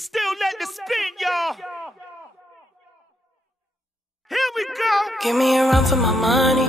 still let the spin, y'all. Here we go. Give me a run for my money.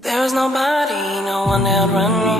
There is nobody, no one that run me.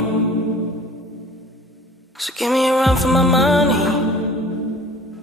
So give me a run for my money.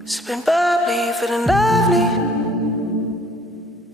Sipping bubbly, feeling lovely.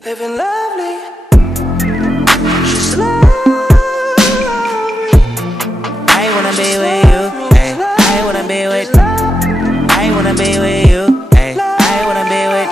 Living lovely. Wanna be with you. Ay, I wanna be with.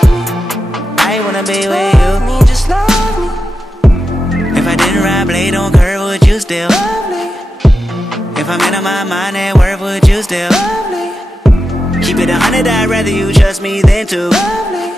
I wanna be with you. Love me, just love me. If I didn't ride blade on curve, would you still? Lovely, If I'm in my mind at work, would you still? lovely, Keep it a hundred, I'd rather you trust me than two. lovely.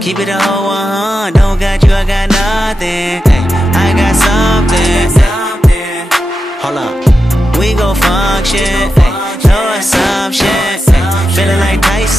Keep it a whole one, don't got you, I got nothing. Ay, I got something. ay. Hold up, we gon' function. ay,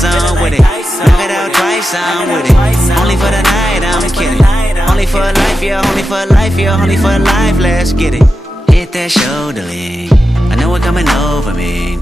Tyson with it. Knock it out twice, I'm with it. Only for the night, I'm kidding. Only for life, yeah, only for life, yeah, only for life. Let's get it. Hit that shoulder lean. I know it coming over me.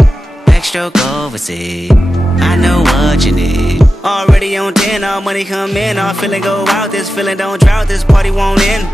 Backstroke overseas. I know what you need. Already on 10, all money come in. All feeling go out. This feeling don't drought. This party won't end.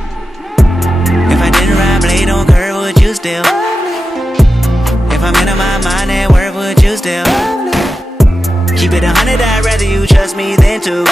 If I didn't ride blade on curve, would you still? If I'm in my mind at work, would you still? Keep it a hundred, I'd rather you trust me than to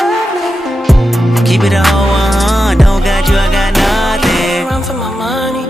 Keep it a whole one, don't got you, I got nothing. Run for my money.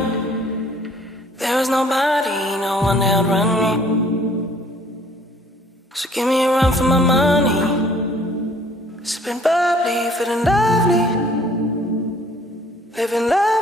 There is nobody, no one that run me. So give me a run for my money. Sipping bubbly, feeling lovely. Living lovely.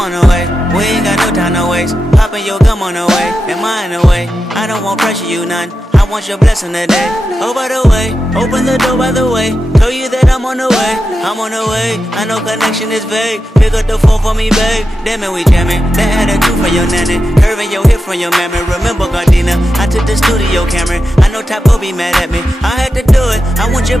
On the way, we ain't got no time to waste. Popping your gum on the way, am I in the way? I don't want pressure, you none. I want your blessing today. Oh, by the way, open the door by the way. Tell you that I'm on the way, I'm on the way. I know connection is vague. Pick up the phone for me, babe. Damn it, we jamming. That had a two for your nanny. Curving your hip from your mammy. Remember, Gardena, I took the studio camera. I know will be mad at me. I had to do it. I want your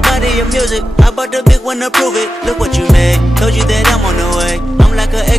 body, your music. I bought the big one to prove it. Look what you made. Told you that I'm on the way.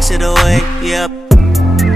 I'm like away. Yep.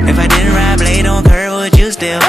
If I didn't ride blade on curve, would you still?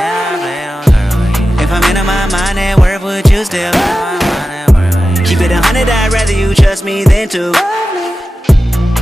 If I'm in my mind at work, would you still? Keep it a hundred, I'd rather you trust me than two.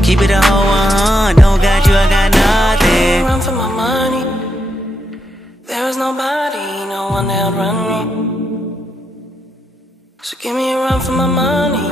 Keep it a whole one, don't got you, I got nothing. Run for my money. There is nobody, no one that run me. So give me a run for my money.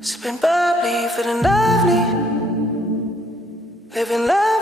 Sipping bubbly, feeling lovely. Living lovely.